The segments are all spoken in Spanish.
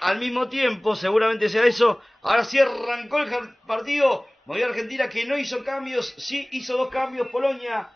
al mismo tiempo, seguramente sea eso. Ahora sí arrancó el partido. Movió Argentina que no hizo cambios, sí hizo dos cambios. Polonia,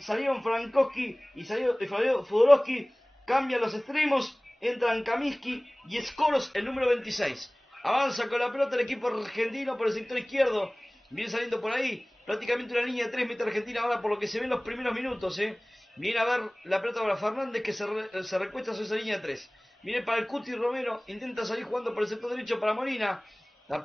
salieron Frankowski y salió Fudorowski. Cambian los extremos, entran Kamiski y Skoros, el número 26. Avanza con la pelota el equipo argentino por el sector izquierdo. Viene saliendo por ahí. Prácticamente una línea de 3 metros Argentina ahora por lo que se ve en los primeros minutos. ¿eh? Viene a ver la pelota para Fernández que se, se recuesta sobre esa línea de 3. Viene para el Cuti Romero. Intenta salir jugando por el sector derecho para Molina. La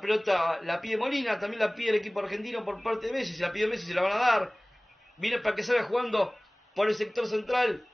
pelota la pide Molina. También la pide el equipo argentino por parte de Messi. Si la pide Messi se la van a dar. Viene para que salga jugando por el sector central.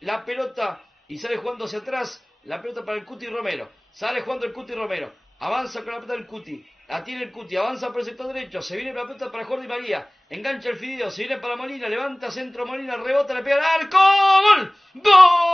La pelota y sale jugando hacia atrás. La pelota para el Cuti Romero. Sale jugando el Cuti Romero. Avanza con la pelota del Cuti. La tiene el Cuti. Avanza por el sector derecho. Se viene la pelota para Jordi María. Engancha el Fideo. Se viene para Molina. Levanta centro Molina. Rebota. Le pega al arco. ¡Gol! ¡Gol!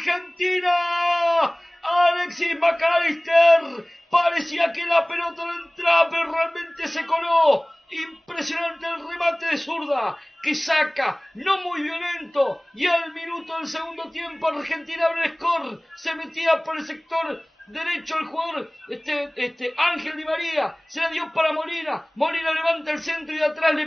Argentina! Alexis McAllister Parecía que la pelota no entraba, pero realmente se coló. Impresionante el remate de zurda que saca, no muy violento. Y al minuto del segundo tiempo Argentina abre score. Se metía por el sector derecho el jugador este, este Ángel Di María. Se la dio para Molina. Molina levanta el centro y de atrás le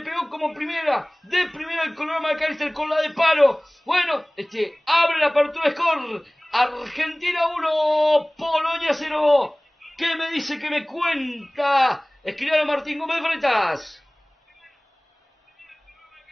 pegó como primera. De primera el color McAllister con la de palo. Bueno, este abre la apertura score. Argentina 1, Polonia 0. ¿Qué me dice que me cuenta? Escribano Martín Gómez Fretas.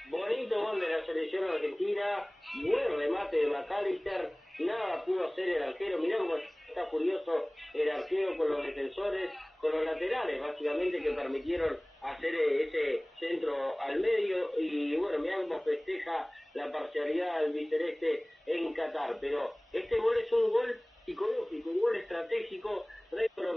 Bonito gol de la selección argentina, buen remate de McAllister, nada pudo hacer el arquero, mirá cómo está furioso el arquero con los defensores, con los laterales básicamente que permitieron hacer ese centro al medio. Y bueno, mirá cómo festeja la parcialidad del biceleste en Qatar, pero este gol es un gol psicológico, un gol estratégico con los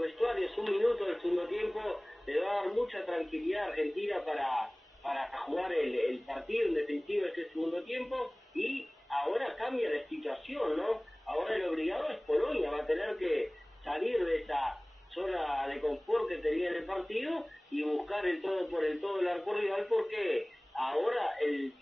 vestuarios, un minuto del segundo tiempo, le va a dar mucha tranquilidad a Argentina para, para jugar el, partido en definitiva este segundo tiempo y ahora cambia la situación, ¿no? Ahora el obligado es Polonia, va a tener que salir de esa zona de confort que tenía en el partido y buscar el todo por el todo el arco rival porque ahora el,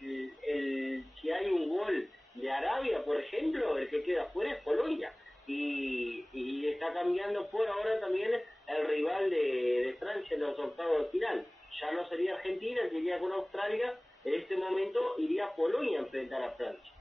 el, si hay un gol de Arabia, por ejemplo, el que queda fuera es Polonia y, está cambiando por ahora también el rival de, Francia en los octavos de final. Ya no sería Argentina, que iría con Australia, en este momento iría Polonia a enfrentar a Francia.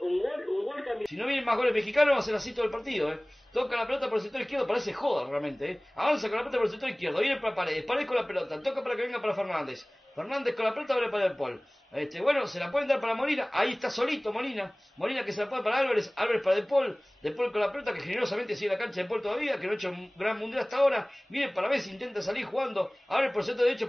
Un gol, un gol Si no vienen más goles mexicanos, va a ser así todo el partido, ¿eh? Toca la pelota por el sector izquierdo, parece joda realmente, ¿eh? Avanza con la pelota por el sector izquierdo, viene para Paredes, Paredes con la pelota, toca para que venga para Fernández. Fernández con la pelota abre para el Pol. Este, bueno, se la pueden dar para Molina. Ahí está solito Molina. Molina que se la puede para Álvarez. Álvarez para De Paul. De Paul con la pelota que generosamente sigue la cancha de Paul todavía. Que no ha hecho un gran mundial hasta ahora. Viene para Messi. Intenta salir jugando. Abre por centro derecho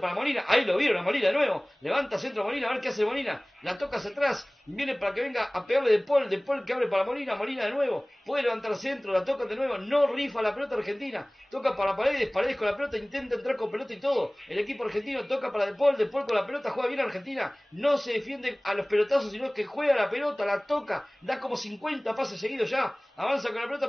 para Molina. Ahí lo vieron a Molina de nuevo. Levanta centro Molina. A ver qué hace Molina. La toca hacia atrás. Viene para que venga a pegarle De Paul. De Paul que abre para Molina. Molina de nuevo. Puede levantar centro. La toca de nuevo. No rifa la pelota argentina. Toca para Paredes. Paredes con la pelota. Intenta entrar con pelota y todo. El equipo argentino toca para De Paul. De Paul con la pelota. Juega bien Argentina. No se defiende a los pelotazos, sino que juega la pelota, la toca, da como 50 pases seguidos ya. Avanza con la pelota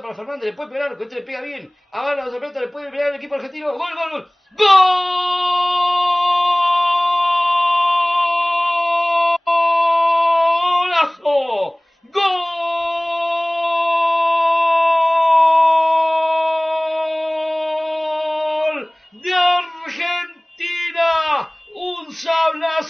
para Fernández, le puede pegar, que este le pega bien. Avanza la pelota, le puede pegar el equipo argentino. Gol, gol, gol. ¡Golazo!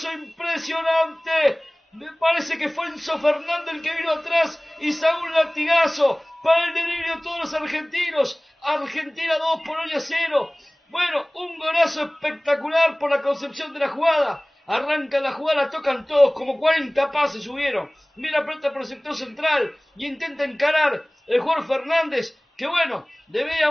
Impresionante me parece que fue Enzo Fernández el que vino atrás y sacó un latigazo para el delirio de todos los argentinos. Argentina 2, Polonia 0. Bueno, un golazo espectacular por la concepción de la jugada. Arranca la jugada, la tocan todos, como 40 pases subieron. Mira pelota por el sector central y intenta encarar el jugador Fernández, que bueno, de media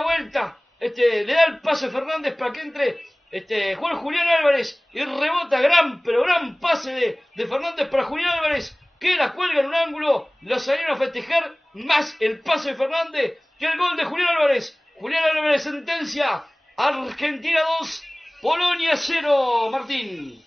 vuelta, este, le da el pase a Fernández para que entre este, Juan Julián Álvarez y rebota gran, pero gran pase de, Fernández para Julián Álvarez, que la cuelga en un ángulo, lo salieron a festejar, más el pase de Fernández que el gol de Julián Álvarez. Julián Álvarez sentencia, Argentina 2, Polonia 0, Martín.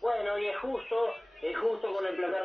Bueno, y es justo, es justo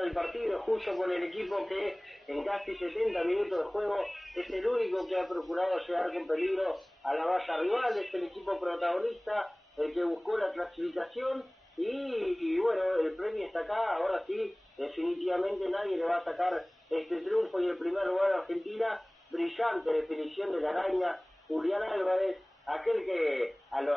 del partido, justo con el equipo que en casi 70 minutos de juego es el único que ha procurado llegar con peligro a la valla rival, es el equipo protagonista, el que buscó la clasificación y, bueno, el premio está acá, ahora sí, definitivamente nadie le va a sacar este triunfo y el primer lugar a Argentina, brillante definición de la araña, Julián Álvarez, aquel que a lo,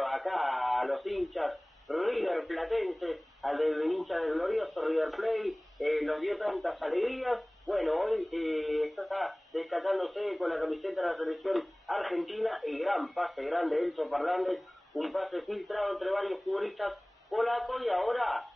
acá a los hinchas destacándose con la camiseta de la selección argentina y gran pase grande de Enzo Fernández, un pase filtrado entre varios futbolistas polacos y ahora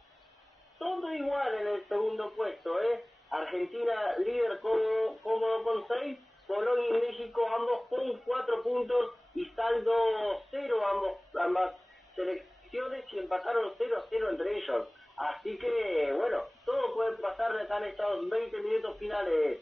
todo igual en el segundo puesto, ¿eh? Argentina líder cómodo, cómodo con 6, Polonia y México ambos con 4 puntos y saldo 0 ambos, ambas selecciones que empataron 0 a 0 entre ellos. Así que, bueno, todo puede pasar de tan estos 20 minutos finales